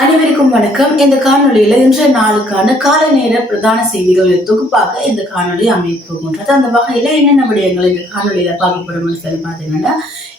அனைவருக்கும் வணக்கம். இந்த காணொளியில இன்றைய நாளுக்கான கால நேர பிரதான செய்திகளின் தொகுப்பாக இந்த காணொலி அமைப்புகின்றது போகின்றது. அந்த வகையில என்னென்ன விடயங்கள் இந்த காணொலியில பார்க்கப்படும் சொல்லி பார்த்தீங்கன்னா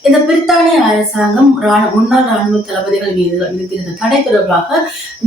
இந்த பிரித்தானிய அரசாங்கம் முன்னாள் ராணுவ தளபதிகள் மீது விதித்திருந்த தடை தொடர்பாக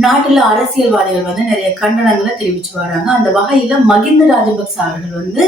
நாட்டில் அரசியல்வாதிகள் வந்து நிறைய கண்டனங்களை தெரிவிச்சு வராங்க. அந்த வகையில மகிந்த ராஜபக்ச அவர்கள் வந்து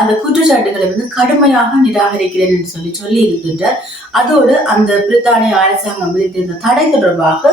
அந்த குற்றச்சாட்டுகளை வந்து கடுமையாக நிராகரிக்கிறேன் என்று சொல்லி சொல்லி இருக்கின்றார் அதோடு அந்த பிரித்தானிய அரசாங்கம் விதித்திருந்த தடை தொடர்பாக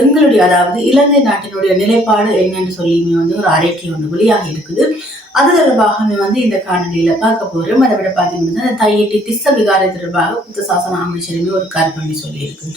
எங்களுடைய அதாவது இலங்கை நாட்டினுடைய நிலைப்பாடு என்னன்னு சொல்லியுமே வந்து ஒரு அறிக்கை ஒன்று வெளியாக இருக்குது. அது தொடர்பாக வந்து இந்த காணொலியில பார்க்க போறோம். அதை விட பார்த்தீங்கன்னா இந்த தையிட்டி திஸ்ஸ விகாரை தொடர்பாக புத்த சாசன அமைச்சருமே ஒரு கருப்பண்ணி சொல்லியிருக்கு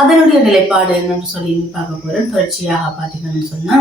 அதனுடைய நிலைப்பாடு என்னன்னு சொல்லி பார்க்க போறோம். தொடர்ச்சியாக பார்த்தீங்கன்னு சொன்னா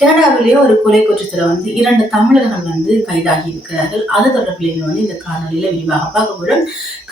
கனடாவிலேயே ஒரு கொலை குற்றத்துல வந்து இரண்டு தமிழர்கள் வந்து கைதாகி இருக்கிறார்கள். அது தொடர்பிலேயே வந்து இந்த காணொலியில விரிவாக பார்க்க போறோம்.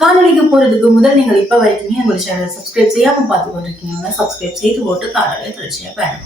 காணொலிக்கு போறதுக்கு முதல் நீங்கள் இப்ப வரைக்குமே உங்கள் சேனலை சப்ஸ்கிரைப் செய்யாம பார்த்து கொண்டிருக்கீங்க சப்ஸ்கிரைப் செய்து போட்டு காணொலியை தொடர்ச்சியா பாருங்க.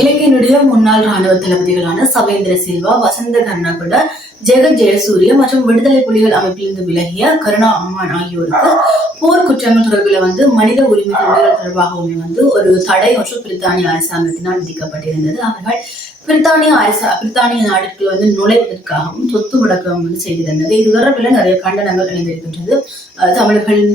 இலங்கையினுடைய முன்னாள் ராணுவ தளபதிகளான சவேந்திர சில்வா வசந்த கர்ணகுட ஜெகத் ஜெயசூரிய மற்றும் விடுதலை புலிகள் அமைப்பிலிருந்து விலகிய கருணா அம்மான் ஆகியோருக்கு போர் குற்றங்கள் தொடர்பில் வந்து மனித உரிமைகள் தொடர்பாகவுமே வந்து ஒரு தடை ஒன்று பிரித்தானிய அரசாங்கத்தினால் விதிக்கப்பட்டிருந்தது. அவர்கள் பிரித்தானிய அரசு பிரித்தானிய நாட்டிற்கு வந்து நுழைவதற்காகவும் சொத்து முடக்கம் வந்து தந்தது. இது தொடர்பில் நிறைய கண்டனங்கள் எழுந்திருக்கின்றது. அஹ் தமிழர்களின்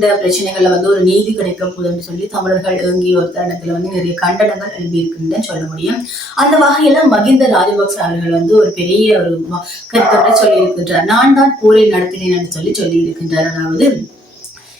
பிரச்சனைகள்ல வந்து ஒரு நீதி கிடைக்க போகுதுன்னு சொல்லி தமிழர்கள் இயங்கிய ஒரு தருணத்துல வந்து நிறைய கண்டனங்கள் எழுப்பியிருக்குன்னு சொல்ல முடியும். அந்த வகையில மகிந்த ராஜபக்ச அவர்கள் வந்து ஒரு பெரிய ஒரு ம- சொல்லி இருக்கின்றார் நான் தான் போரை நடத்தினேன் என்று சொல்லி சொல்லி இருக்கின்றார் அதாவது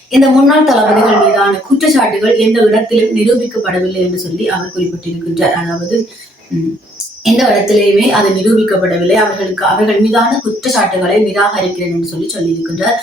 இந்த முன்னாள் தளபதிகள் மீதான குற்றச்சாட்டுகள் எந்த இடத்திலும் நிரூபிக்கப்படவில்லை என்று சொல்லி அவர் குறிப்பிட்டிருக்கின்றார். அதாவது உம், எந்த இடத்திலேயுமே அது நிரூபிக்கப்படவில்லை. அவர்களுக்கு அவர்கள் மீதான குற்றச்சாட்டுகளை நிராகரிக்கிறேன் என்று சொல்லி சொல்லியிருக்கின்றார்.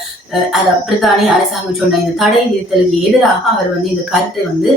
அஹ் பிரித்தானிய அரசாங்கம் சொன்ன இந்த தடை நிறுத்தலுக்கு எதிராக அவர் வந்து இந்த கருத்தை வந்து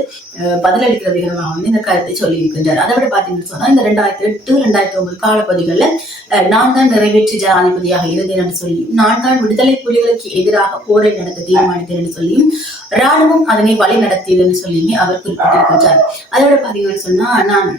பதிலளிக்கிற விதமாக வந்து இந்த கருத்தை சொல்லியிருக்கின்றார். அதை விட பார்த்தீங்கன்னு சொன்னா இந்த ரெண்டாயிரத்தி எட்டு ரெண்டாயிரத்தி ஒன்பது காலப்பகுதிகளில் அஹ், நான் தான் நிறைவேற்று ஜனாதிபதியாக இருந்தேன் என்று சொல்லி நான் தான் விடுதலை புலிகளுக்கு எதிராக போரை நடத்த தீர்மானித்தேன் என்று சொல்லியும் ராணுவம் அதனை வழி நடத்தியது என்று சொல்லியுமே அவர் குறிப்பிட்டிருக்கின்றார். அதோட பார்த்தீங்கன்னு சொன்னா நான்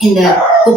இந்த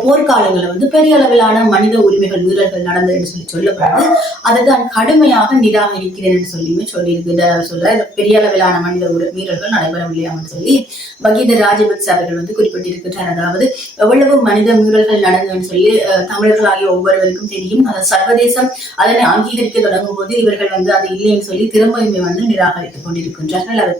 போர்க்காலங்களில் வந்து பெரிய அளவிலான மனித உரிமைகள் மீறல்கள் நடந்தது என்று சொல்லி சொல்லப்படுது. அதை தான் கடுமையாக நிராகரிக்கிறேன் என்று சொல்லியுமே சொல்லியிருக்கிற சொல்ல பெரிய அளவிலான மனித உரி- மீறல்கள் நடைபெறவில்லையாம் சொல்லி பகீத ராஜபக்ச அவர்கள் வந்து குறிப்பிட்டிருக்கின்றார். அதாவது எவ்வளவு மனித மீறல்கள் நடந்ததுன்னு சொல்லி அஹ், தமிழர்களாகிய ஒவ்வொருவருக்கும் தெரியும். அது சர்வதேசம் அதனை அங்கீகரிக்க தொடங்கும் போது இவர்கள் வந்து அது இல்லைன்னு சொல்லி திரும்பவுமே வந்து நிராகரித்துக் கொண்டிருக்கின்றார்கள். அது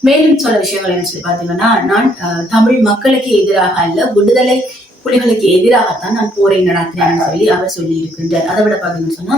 மேலும் சொல்ல விஷயங்கள் என்ன சொல்லி பார்த்தீங்கன்னா நான் அஹ், தமிழ் மக்களுக்கு எதிராக அல்ல விடுதலை புலிகளுக்கு எதிராகத்தான் நான் போரை நடத்தினேன் சொல்லி அவர் சொல்லி இருக்கின்றார் அதை விட பார்த்தீங்கன்னு சொன்னா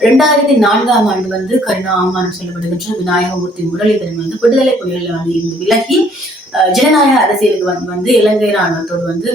ரெண்டாயிரத்தி நான்காம் ஆண்டு வந்து கருணா அம்மான் சொல்லப்படுகின்ற விநாயகமூர்த்தி முரளிதரன் வந்து விடுதலை புலிகளில் வந்து இருந்து விலகி அஹ், ஜனநாயக அரசியலுக்கு வந்து வந்து இலங்கை ராணுவத்தோடு வந்து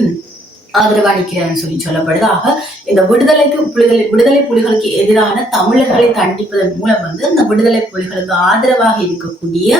ஆதரவா சொல்லி சொல்லப்படுது. ஆக இந்த விடுதலைக்கு புலிகளை விடுதலை புலிகளுக்கு எதிரான தமிழர்களை தண்டிப்பதன் மூலம் வந்து இந்த விடுதலை புலிகளுக்கு ஆதரவாக இருக்கக்கூடிய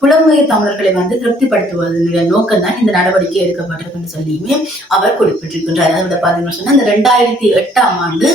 புலம்பெயர் தமிழர்களை வந்து திருப்திப்படுத்துவதனுடைய நோக்கம் தான் இந்த நடவடிக்கை எடுக்கப்பட்டிருக்குன்னு சொல்லியுமே அவர் குறிப்பிட்டிருக்கின்றார். அதை விட பாத்தீங்கன்னா சொன்னா இந்த ரெண்டாயிரத்தி எட்டாம் ஆண்டு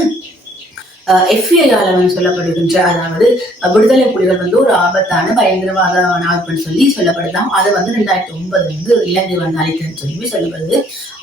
எஃப்ஐஆல சொல்லப்படுகின்ற அதாவது விடுதலை புலிகள் வந்து ஒரு ஆபத்தான பயங்கரவாத அமைப்புன்னு சொல்லி சொல்லப்படலாம். அது வந்து ரெண்டாயிரத்தி ஒன்பது வந்து இலங்கை வந்து அழைத்ததுன்னு சொல்லி சொல்லப்படுது.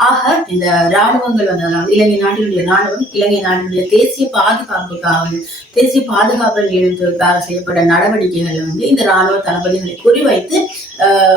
ஆக இந்த ராணுவங்கள் வந்து அதாவது இலங்கை நாட்டினுடைய ராணுவம் இலங்கை நாட்டினுடைய தேசிய பாதுகாப்புக்காக தேசிய பாதுகாப்பு நிலையத்திற்காக செய்யப்பட்ட நடவடிக்கைகள் வந்து இந்த ராணுவ தளபதிகளை குறிவைத்து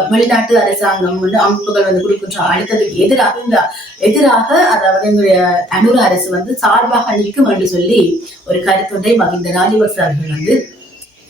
வெளிநாட்டு அரசாங்கம் வந்து அமைப்புகள் வந்து கொடுக்கின்ற அழுத்தத்துக்கு எதிராக இந்த எதிராக அதாவது எங்களுடைய அனுர அரசு வந்து சார்பாக நிற்கும் என்று சொல்லி ஒரு கருத்தொன்றை மகிந்த ராஜபக்ச அவர்கள் வந்து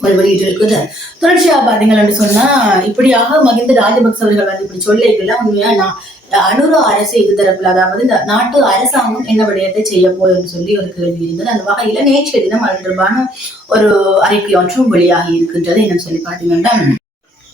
ஒரு வெளியிட்டு இருக்குது தொடர்ச்சியா பாத்தீங்கன்னு சொன்னா இப்படியாக மகிந்த ராஜபக்ச அவர்கள் வந்து இப்படி சொல்லிக்கலாம் உண்மையா நான் அனுர அரசு இது தரப்புல அதாவது இந்த நாட்டு அரசாங்கம் என்ன விடயத்தை செய்ய போகுதுன்னு சொல்லி ஒரு கேள்வி இருந்தது. அந்த வகையில நேற்றைய தினம் அது தொடர்பான ஒரு அறிக்கை ஒன்றும் வெளியாகி இருக்கின்றது. என்ன சொல்லி பார்த்தீங்கன்னா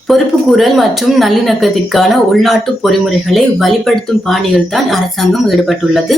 பொறுப்புக்கூறல் மற்றும் நல்லிணக்கத்திற்கான உள்நாட்டு பொறிமுறைகளை வலிப்படுத்தும் பாணியில் தான் அரசாங்கம் ஈடுபட்டுள்ளது.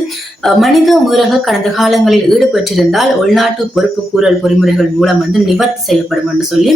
மனித மீறல்கள் கடந்த காலங்களில் ஈடுபட்டிருந்தால் உள்நாட்டு பொறுப்புக்கூறல் பொறிமுறைகள் மூலம் வந்து நிவர்த்தி செய்யப்படும் என்று சொல்லி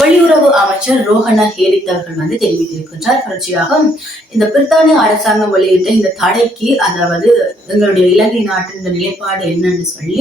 வெளியுறவு அமைச்சர் ரோஹனா ஹேரித் அவர்கள் வந்து தெரிவித்திருக்கின்றார். தொடர்ச்சியாக இந்த பிரித்தானிய அரசாங்கம் வெளியிட்ட இந்த தடைக்கு அதாவது எங்களுடைய இலங்கை நாட்டின் இந்த நிலைப்பாடு என்னன்னு சொல்லி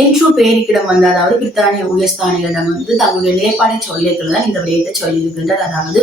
என்ட்ரூ என்று பேரிக்கிடம் வந்து அதாவது பிரித்தானிய உயர்ஸ்தானிகளிடம் வந்து தங்களுடைய நிலைப்பாடை சொல்லியிருக்கிறதா இந்த விடயத்தை சொல்லியிருக்கின்றார். அதாவது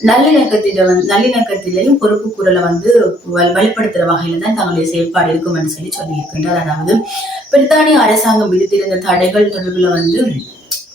நல்லிணக்கத்தில வந்து நல்லிணக்கத்திலையும் பொறுப்பு குரலை வந்து வ- வலுப்படுத்துற வகையில தான் தங்களுடைய செயல்பாடு இருக்கும் என்று சொல்லி சொல்லியிருக்கின்றார். அதாவது பிரித்தானிய அரசாங்கம் விதித்திருந்த தடைகள் தொடர்பில் வந்து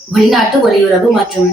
வெளிநாட்டு வெளியுறவு மற்றும்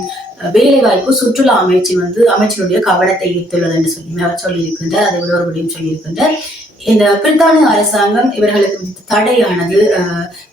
வேலைவாய்ப்பு சுற்றுலா அமைச்சு வந்து அமைச்சருடைய கவனத்தை ஈர்த்துள்ளது என்று சொல்லி அவர் சொல்லியிருக்கின்றார். அதை விட ஒரு விடயம் சொல்லியிருக்கின்றார். இந்த பிரித்தானிய அரசாங்கம் இவர்களுக்கு தடையானது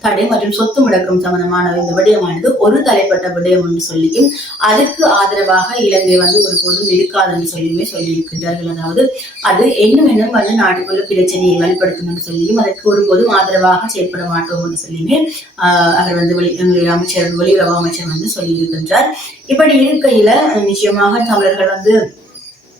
தடை மற்றும் சொத்து முடக்கம் சம்பந்தமான இந்த விடயமானது ஒரு தலைப்பட்ட விடயம் என்று சொல்லியும் அதுக்கு ஆதரவாக இலங்கை வந்து ஒருபோதும் இருக்காதுன்னு சொல்லியுமே சொல்லியிருக்கின்றார்கள். அதாவது அது இன்னும் இன்னும் வந்து நாட்டுக்குள்ள பிரச்சனையை வலுப்படுத்தும் என்று சொல்லியும் அதற்கு ஒருபோதும் ஆதரவாக செயற்பட மாட்டோம் என்று சொல்லியுமே ஆஹ் அவர் வந்து வெளி அமைச்சர் வெளியுறவு அமைச்சர் வந்து சொல்லியிருக்கின்றார். இப்படி இருக்கையில நிச்சயமாக தமிழர்கள் வந்து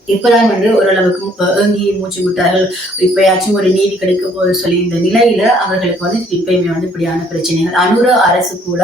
இப்பதான் வந்து ஓரளவுக்கு ஏங்கி மூச்சு விட்டார்கள். இப்பயாச்சும் ஒரு நீதி கிடைக்க போது சொல்லி இந்த நிலையில அவர்களுக்கு வந்து இப்பயுமே வந்து இப்படியான பிரச்சனைகள். அனுர அரசு கூட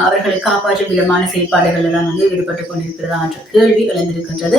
அவர்களை காப்பாற்றும் விதமான செயல்பாடுகள் எல்லாம் வந்து ஈடுபட்டு கொண்டிருக்கிறதா என்ற கேள்வி எழுந்திருக்கின்றது.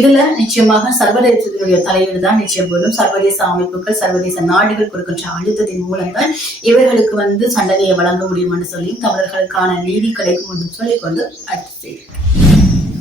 இதுல நிச்சயமாக சர்வதேசத்தினுடைய தலையீடு தான் நிச்சயம் போலும் சர்வதேச அமைப்புகள் சர்வதேச நாடுகள் கொடுக்கின்ற அழுத்தத்தின் மூலம்தான் இவர்களுக்கு வந்து சண்டனையை வழங்க முடியும் என்று சொல்லி தமிழர்களுக்கான நீதி கிடைக்கும் என்று சொல்லிக்கொண்டு அடுத்த செய்தி.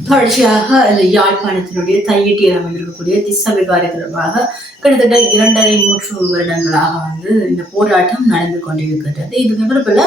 தொடர்ச்சியாக அந்த யாழ்ப்பாணத்தினுடைய தையீட்டி அமைந்திருக்கக்கூடிய திஸ்ஸ விகாரை தொடர்பாக கிட்டத்தட்ட இரண்டரை மூன்று வருடங்களாக வந்து இந்த போராட்டம் நடந்து கொண்டிருக்கின்றது. இது தொடர்பில்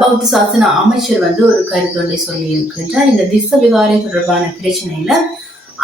பௌத்த சாசன அமைச்சர் வந்து ஒரு கருத்தொன்றை சொல்லியிருக்கின்றார். இந்த திச விகாரை தொடர்பான பிரச்சனையில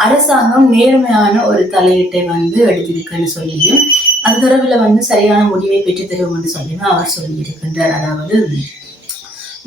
அரசாங்கம் நேர்மையான ஒரு தலையீட்டை வந்து எடுத்திருக்குன்னு சொல்லியும் அது தொடர்பில் வந்து சரியான முடிவை பெற்றுத்தரும் என்று சொல்லியும் அவர் சொல்லியிருக்கின்றார். அதாவது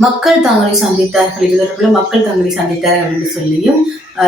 மக்கள் தங்களை சந்தித்தார்கள் இது தொடர்பில் மக்கள் தங்களை சந்தித்தார்கள் என்று சொல்லியும்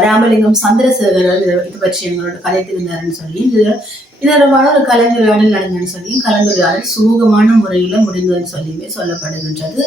ராமலிங்கம் சந்திரசேகரர் இது பற்றி எங்களோட கதைத்திருந்தாருன்னு சொல்லியும் இதில் இது தொடர்பான ஒரு கலந்துரையாடல் நடந்ததுன்னு சொல்லியும் கலந்துரையாடல் சுமூகமான முறையில் முடிந்ததுன்னு சொல்லியுமே சொல்லப்படுகின்றது.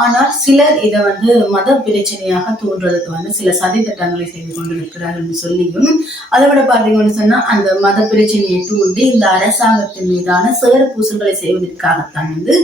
ஆனால் சிலர் இதை வந்து மத பிரச்சனையாக தோன்றதுக்கு வந்து சில சதி திட்டங்களை செய்து கொண்டிருக்கிறார்கள் என்று சொல்லியும் அதை விட பார்த்தீங்கன்னு சொன்னா அந்த மத பிரச்சனையை தூண்டி இந்த அரசாங்கத்தின் மீதான சேர பூசல்களை செய்வதற்காகத்தான் வந்து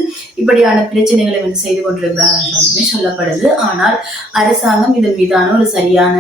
இப்படியான பிரச்சனைகளை வந்து செய்து கொண்டிருக்கிறார்கள் சொல்லுமே சொல்லப்படுது. ஆனால் அரசாங்கம் இதன் மீதான ஒரு சரியான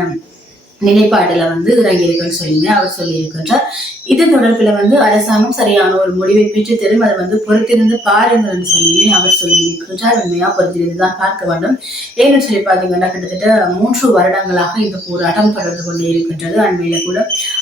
நிலைப்பாடுல வந்து இறங்கியிருக்குன்னு சொல்லியுமே அவர் சொல்லியிருக்கின்றார். இது தொடர்பில் வந்து அரசாங்கம் சரியான ஒரு முடிவை பெற்று தரும். அதை வந்து பொறுத்திருந்து பாருங்கள்னு சொல்லியுமே அவர் சொல்லியிருக்கின்றார். உண்மையாக பொறுத்திருந்து தான் பார்க்க வேண்டும். ஏன்னு சொல்லி பார்த்தீங்கன்னா கிட்டத்தட்ட மூன்று வருடங்களாக இந்த போராட்டம் தொடர்ந்து கொண்டே இருக்கின்றது. அண்மையில கூட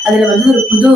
அதில் வந்து ஒரு புது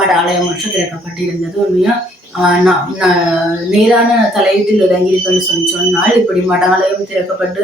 மட ஆலயம் ஒன்று திறக்கப்பட்டிருந்தது. உண்மையாக நேரான தலையீட்டில் இறங்கியிருக்குன்னு சொல்லி சொன்னால் இப்படி மடாலயம் திறக்கப்பட்டு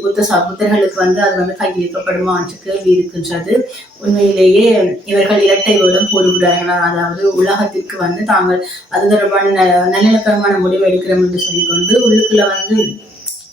புத்த ச- புத்தர்களுக்கு வந்து அது வந்து கையளிக்கப்படுமா என்று கேள்வி இருக்கின்றது. உண்மையிலேயே இவர்கள் இரட்டை வேடம் போடுகிறார்களா? அதாவது உலகத்திற்கு வந்து தாங்கள் அது தொடர்பான ந- நல்லிணக்கமான முடிவு எடுக்கிறோம் என்று சொல்லிக்கொண்டு உள்ளுக்குள்ள வந்து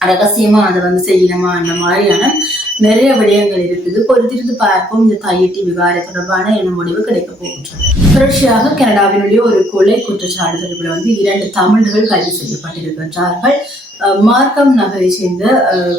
ரகசியமா அதை வந்து செய்யணுமா? அந்த மாதிரியான நிறைய விடயங்கள் இருக்குது. பொறுத்திருந்து பார்ப்போம். இந்த தையிட்டி விகாரை தொடர்பான என்ன முடிவு கிடைக்க போகின்றது? தொடர்ச்சியாக கனடாவினுடைய ஒரு கொலை குற்றச்சாட்டு தொடர்பில் வந்து இரண்டு தமிழர்கள் கைது செய்யப்பட்டிருக்கின்றார்கள். மார்க்கம் நகரை சேர்ந்த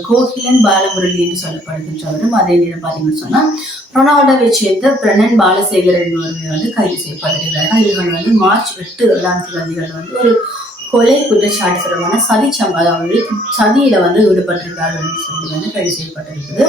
கோகிலன் பாலமுரளி என்று சொல்லப்படுகின்றவரும் அதே நேரம் பார்த்தீங்கன்னு சொன்னா ரொனால்டோவை சேர்ந்த பிரணன் பாலசேகர் என்பவர்கள் வந்து கைது செய்யப்பட்டிருக்கிறார்கள். இவர்கள் வந்து மார்ச் எட்டு ஏழாம் தேதிகள் வந்து ஒரு கொலை குற்றச்சாட்டு தொடர்பான சதி சம்பவம் அதாவது சதியில வந்து ஈடுபட்டிருக்கார்கள் சொல்லி வந்து கைது செய்யப்பட்டிருக்குது.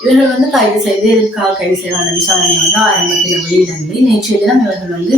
இவர்கள் வந்து கைது செய்து இதற்காக கைது செய்யலான விசாரணை வந்து ஆரம்பத்தில் வெளியிடவில்லை. நேற்றைய தினம் இவர்கள் வந்து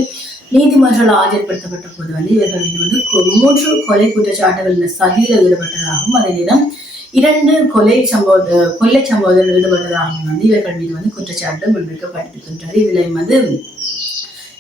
நீதிமன்றம் ஆஜர்படுத்தப்பட்ட போது வந்து இவர்கள் வந்து கொ- மூன்று கொலை குற்றச்சாட்டுகள் சதியில் ஈடுபட்டதாகவும் அதே நேரம் இரண்டு கொலை சம்பவ கொள்ளை சம்பவத்தில் ஈடுபட்டதாகவும் வந்து இவர்கள் மீது வந்து குற்றச்சாட்டு முன்வைக்கப்பட்டிருக்கின்றது இதில் வந்து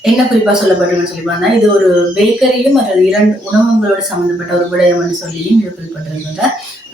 என்ன குறிப்பா சொல்லப்பட்டிருக்குன்னு சொல்லி பார்த்தா இது ஒரு பேக்கரியும் அல்லது இரண்டு உணவகங்களோட சம்மந்தப்பட்ட ஒரு விடயம் என்று சொல்லியும் இது குறிப்பிட்டிருக்கின்ற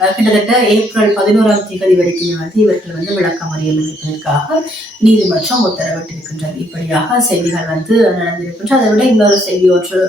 கிட்டத்தட்ட ஏப்ரல் பதினோராம் தேதி வரைக்கும் வந்து இவர்கள் வந்து விளக்கமறியல் இருப்பதற்காக நீதிமன்றம் உத்தரவிட்டிருக்கின்றது. இப்படியாக செய்திகள் வந்து நடந்திருக்கின்றது. அதை விட இன்னொரு செய்தி ஒன்று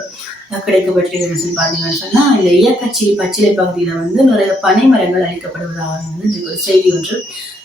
கிடைக்கப்பட்டிருக்கிறது சொல்லி பார்த்தீங்கன்னு சொன்னால் இந்த இயக்கச்சி பச்சிலை பகுதியில் வந்து நிறைய பனை மரங்கள் அளிக்கப்படுவதாக வந்து ஒரு செய்தி ஒன்று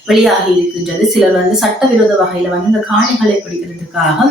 வெளியாகி இருக்கின்றது. சிலர் வந்து சட்டவிரோத வகையில் வந்து இந்த காணிகளை பிடிக்கிறதுக்காக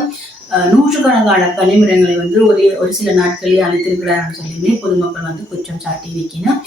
நூற்றுக்கணக்கான பனைமரங்களை வந்து ஒரே ஒரு சில நாட்களே அளித்திருக்கிறார்கள் சொல்லியுமே பொதுமக்கள் வந்து குற்றம் சாட்டி இருக்கணும்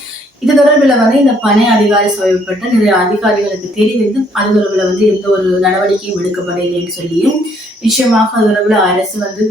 இது தொடர்பில் வந்து இந்த பனை அதிகாரி சுவைப்பட்ட நிறைய அதிகாரிகளுக்கு தெரிவித்து அது தொடர்பில் வந்து எந்த ஒரு நடவடிக்கையும் எடுக்கப்படவில்லை என்று சொல்லியும் நிச்சயமாக அது தொடர்பில் அரசு வந்து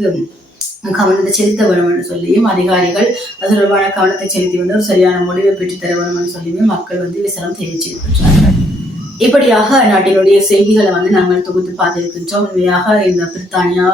கவனத்தை செலுத்த வரும் என்று சொல்லியும் அதிகாரிகள் அது தொடர்பான கவனத்தை செலுத்தி வந்து ஒரு சரியான முடிவை பெற்று தர வரும் என்று சொல்லியுமே மக்கள் வந்து விசனம் தெரிவிச்சிருக்கிறார்கள் இப்படியாக நாட்டினுடைய செய்திகளை வந்து நாங்கள் தொகுத்து பார்த்திருக்கின்றோம். உண்மையாக இந்த பிரித்தானியா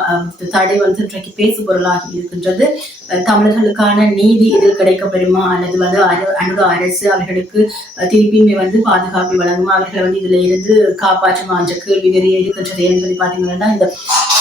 தடை வந்து இன்றைக்கு பேசு பொருளாகி இருக்கின்றது தமிழர்களுக்கான நீதி இதில் கிடைக்கப்பெறுமா? அல்லது வந்து அரு- அணுக அரசு அவர்களுக்கு திருப்பியுமே வந்து பாதுகாப்பு வழங்குமா? அவர்களை வந்து இதுல இருந்து காப்பாற்றுமா? என்ற கேள்வி நிறைய இருக்கின்றது ஏன்னு சொல்லி பார்த்தீங்கன்னா இந்த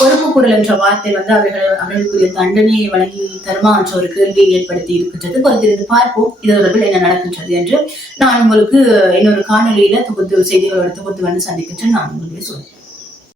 பொறுப்பு குரல் என்ற வார்த்தை வந்து அவர்கள் அவர்களுக்குரிய தண்டனையை வழங்கி தருமா என்ற ஒரு கேள்வியை ஏற்படுத்தி இருக்கின்றது. பொறுத்திருந்து பார்ப்போம். இது தொடர்பில் என்ன நடக்கின்றது என்று நான் உங்களுக்கு இன்னொரு காணொலியில தொகுத்து செய்திகளோட தொகுத்து வந்து சந்திக்கின்றேன் நான் உங்களுடைய சொல்றேன்